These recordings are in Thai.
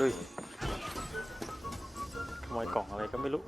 ลุยขโมยกล่องอะไรก็ไม่รู้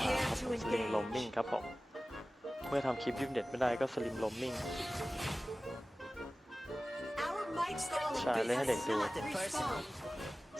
ครับ to ผมสลิงลมมิ่งครับผม เมื่อทำคลิปยิมเด็ดไม่ได้ก็สลิงลมมิ่ง Our might stall Try in lên business để is được. not the personal.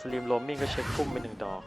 สลิมลมมิ่งก็เช็คพุ่มไปหนึ่งดอก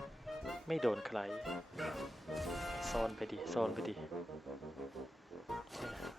ไม่โดนใครโซนไปดิโซนไปดิ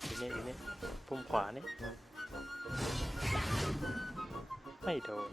ทีนี้ทีนี้พุ่มขวานี่ไม่โดน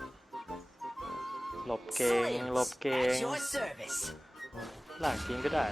หลบเก่งหลบเก่ง At your service. หลากทิ้งก็ได้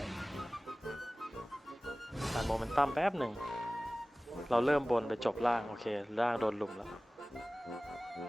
ตัดโมเมนตัมแป๊บหนึ่ง เราเริ่มบนไปจบล่าง โอเค ล่างโดนลุมแล้ว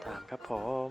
ตามครับผม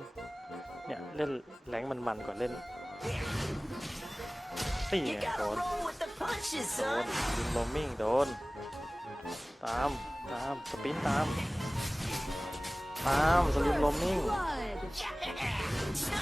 เนี่ยเล่นแรงมันๆก่อนเล่นนี่ไง You gotta โดน roll with the punches, โดน son. ยิงโรมมิ่งโดน ตาม ตาม สปินตาม ตาม สลิมโรมมิ่ง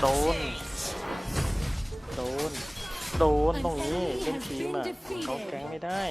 โดน โดน โดนตรงนี้เล่นทีมอะเขาแก๊งไม่ได้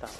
ตัด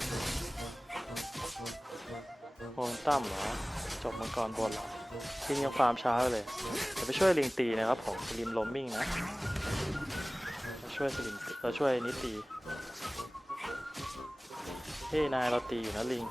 โมงตั้มเหรอ จบมังกรบนเหรอลิงยังฟาร์มช้าเลยเดี๋ยวไปช่วยลิงตีนะครับผมสลิมลมมิ่งนะเราช่วยสลิมเราช่วยนิตีเฮ้ยนายเราตีอยู่นะลิง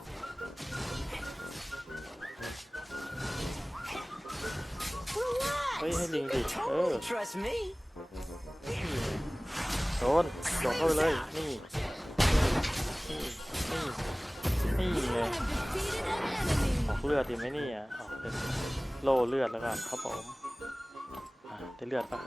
เฮ้ยให้ลิงดิเออ Totally trust me. นี่ไงโดนโดนเข้าไปเลยนี่นี่นี่นี่ไงออกเลือดดีไหมเนี่ยออกเป็นโล่เลือดแล้วกันครับผมอะได้เลือดปะ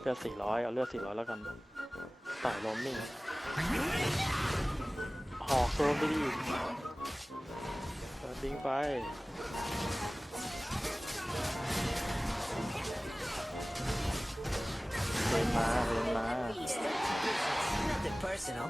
เลือด400เอาเลือด400แล้วกันต่ายลมนิ่งหอกโซมไปดิเปิดดิงไป เดินมาเดินมา Nothing personal.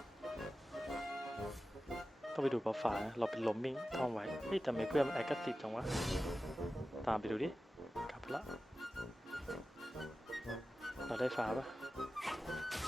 ต้องไปดูบัฟฟ้านะเราเป็นลมมิ่งท่องไว้เฮ้ยทำไมเพื่อนมันแอคทีฟจังวะ ตามไปดูดิ กลับไปละ เราได้ฟ้าปะ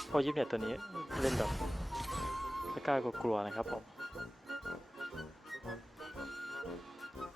เพราะยิปเนี่ยตัวนี้เล่นแบบไม่กล้ากลัวๆนะครับผม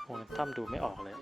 โมเมนตัมดูไม่ออกเลย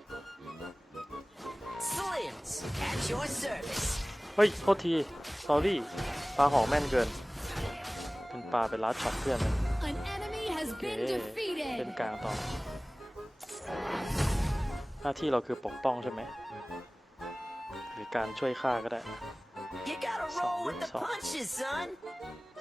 Slims, at your service. เฮ้ยโทษที s อรี่ปลาหอกแม่นเกินเป็นปลาเป็นลัดช็อตเพื่อนนะ An enemy has โอเค been เล่น defeated. กลางต่อ หน้าที่เราคือปกป้องใช่ไหมหรือการช่วยฆ่าก็ได้ You gotta Sorry, roll with the sorry. punches, son.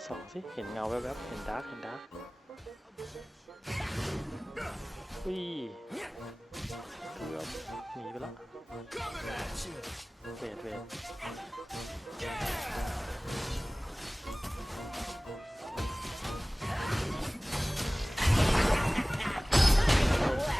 สองสิ เห็นเงาแวบๆ เห็นดาร์กเห็นดาร์กอุ้ยเกือบหนีไปแล้วเวทเวท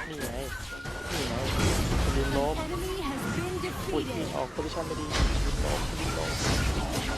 นี่ไง นี่ไงลินโลม Enemy has been อุ้ย defeated. ออกโพซิชั่นไม่ดีลินโลมลินโลม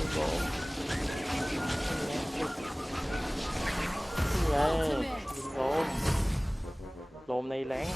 ลินโลม แรง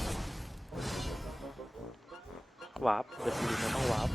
วาร์ปเดอะซีมันต้องวาร์ป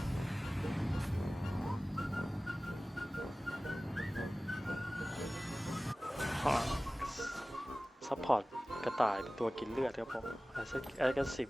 ซัพพอร์ตกระต่ายเป็นตัวกินเลือดครับผมแอสแอสสิบ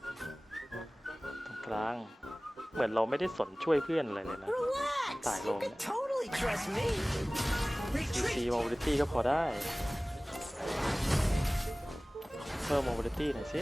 ตรงกลาง เหมือนเราไม่ได้สนช่วยเพื่อนอะไรเลยนะ Relax. Tải You lồn can đấy. totally trust me. CC mobility ก็พอได้ เพิ่ม mobility หน่อยสิ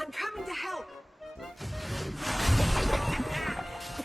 I'm coming to help.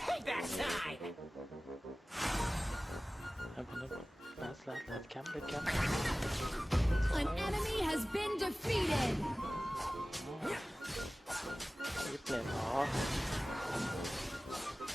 Payback time. ครับผมนะลัดลัดลัดแคมป์ลัดแคมป์ An enemy has been defeated. ยิบเนี่ยอ๋อ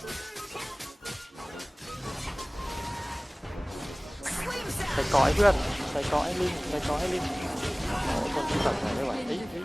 Slims ใส่เกาะให้เพื่อนใส่เกาะให้ลิงใส่เกาะให้ลิงโอ้คนที่ตัดสายไม่ไหวเฮ้ยเฮ้ย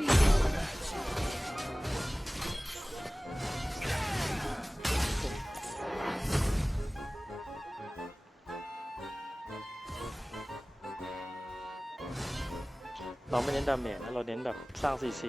เราไม่เน้นดาเมจนะเราเน้นแบบสร้าง CC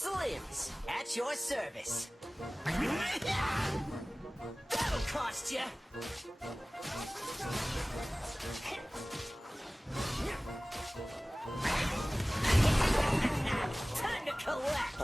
Slims, at your service. That'll cost you.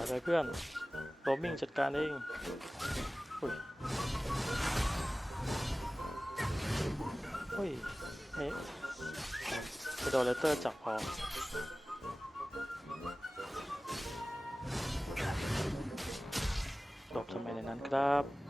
ไปเพื่อนโรมิงจัดการเองอุ้ยอุ้ยเอ๊ะไปโดนเลเตอร์จับพอหลบทำไมในนั้นครับ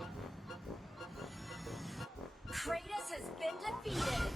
has been defeated.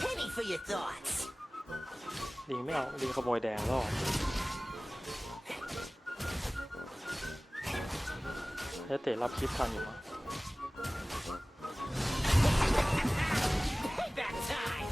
Penny for your thoughts. ลิงไม่เอาลิงขโมยแดงแล้วเหรอแล้วเตะรับคลิปทันอยู่มั้ง Payback time.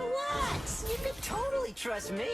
Relax. You can totally trust me.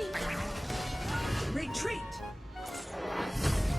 Retreat.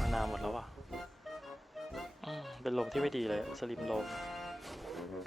มานานหมดแล้วว่ะอืม เป็นลมที่ไม่ดีเลยสลิมลม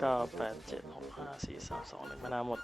9 8 7 6 5 4 3 2 1มานานหมด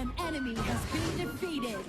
An enemy has been defeated.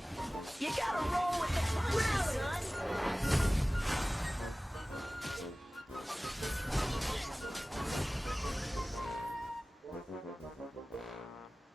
You gotta roll with the punches, son.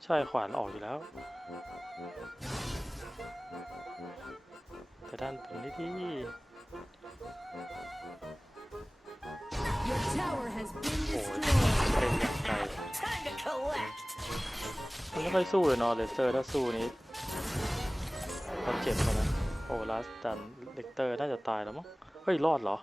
ใช่ขวานออกอยู่แล้ว แต่ด้านบนนี่ที่ Your tower has been โอ้ย destroyed. เป็นอย่างไกล Time to collect. มันไม่ค่อยสู้เลยเนาะเลเซอร์ถ้าสู้นี้เขาเจ็บแล้วนะโอ้ลัสดันเลกเตอร์น่าจะตายแล้วมั้งเฮ้ย รอดเหรอ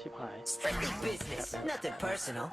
ชิบหาย Strictly business, nothing personal.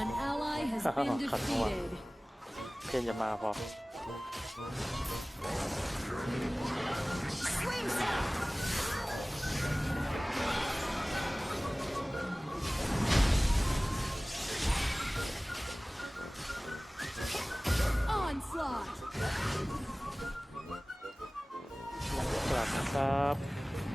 An ally has been Cut one. defeated. เพนจะมาพอ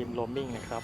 สลิมโรมมิ่งนะครับ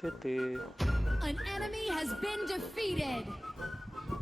ตื้อตื้อ An enemy has been defeated.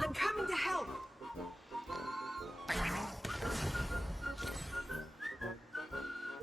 I'm coming to help.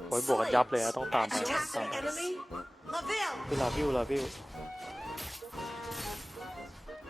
โอ้ยบวกกันยับเลยอะต้องตามไป Attack ตาม the ไป enemy. Laville. วิลาวิวลาวิว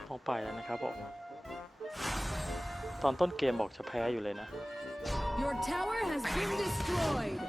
ต้องไปแล้วนะครับผมตอนต้นเกมบอกจะแพ้อยู่เลยนะ Your tower has been destroyed.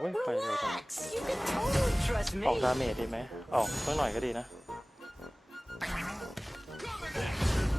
อ้ยไปเร็วจัง Relax. You can totally trust ออก me. ดาเมจดีไหมออกสักหน่อยก็ดีนะ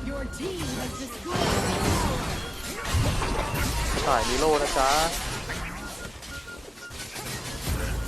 Your team has destroyed. สายมีโลนะจ๊ะ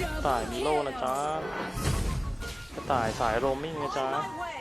Double สายมีโลนะจ๊ะ kill. กระต่ายสายโรมมิ่งนะจ๊ะ On my way.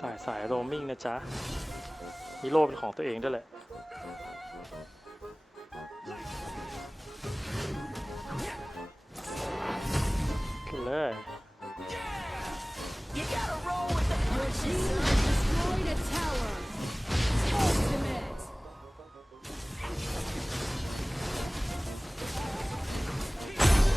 สายสายโรมมิ่งนะจ๊ะ มีโลเป็นของตัวเองด้วยแหละ a tower.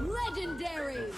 Legendary.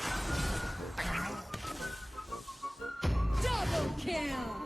Double kill.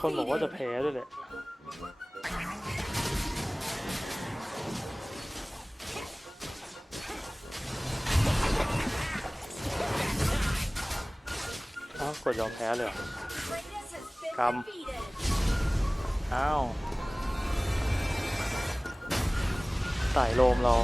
คนบอกว่าจะแพ้ด้วยแหละอ้าวกดยอมแพ้เลยเหรอ Kratos has been Come. defeated. อ้าวสายโลมเรา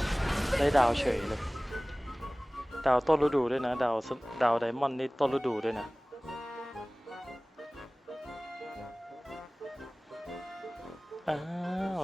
ได้ดาวเฉยเลย ดาวต้นฤดูด้วยนะ ดาวดาวไดมอนด์นี่ต้นฤดูด้วยนะ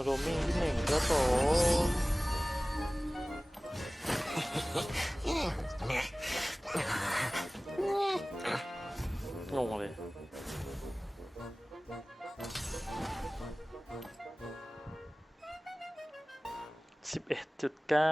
โรมมิ่งที่หนึ่งแล้วโถงงเลยสิบเอ็ดจุดเก้า